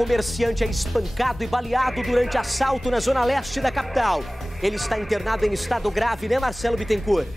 comerciante é espancado e baleado durante assalto na zona leste da capital. Ele está internado em estado grave, né, Marcelo Bittencourt?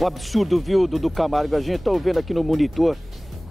O absurdo, viu, do Camargo? A gente está vendo aqui no monitor,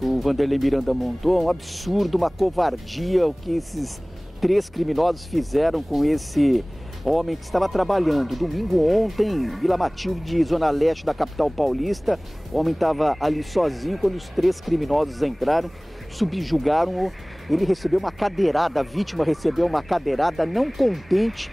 o Vanderlei Miranda montou, um absurdo, uma covardia, o que esses três criminosos fizeram com esse homem que estava trabalhando domingo ontem, Vila Matilde, zona leste da capital paulista. O homem estava ali sozinho quando os três criminosos entraram, subjugaram-o. Ele recebeu uma cadeirada, a vítima recebeu uma cadeirada, não contente.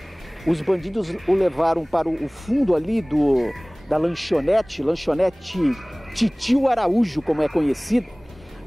Os bandidos o levaram para o fundo ali do, da lanchonete, lanchonete Titio Araújo, como é conhecido,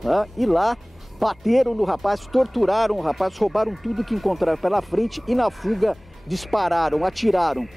né? e lá bateram no rapaz, torturaram o rapaz, roubaram tudo que encontraram pela frente e na fuga dispararam, atiraram.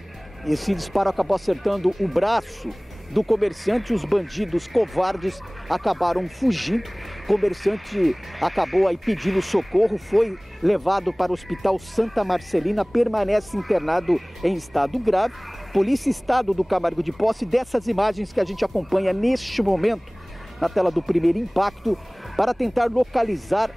Esse disparo acabou acertando o braço do comerciante. Os bandidos covardes acabaram fugindo. O comerciante acabou aí pedindo socorro, foi levado para o Hospital Santa Marcelina, permanece internado em estado grave. Polícia Estado do Camargo de Posse, dessas imagens que a gente acompanha neste momento na tela do primeiro impacto, para tentar localizar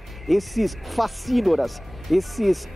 esses facínoras, esses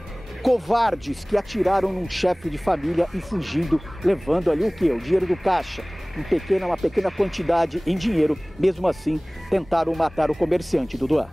covardes que atiraram num chefe de família e fugindo, levando ali o quê? O dinheiro do caixa. Um pequena, uma pequena quantidade em dinheiro. Mesmo assim, tentaram matar o comerciante, Dudu.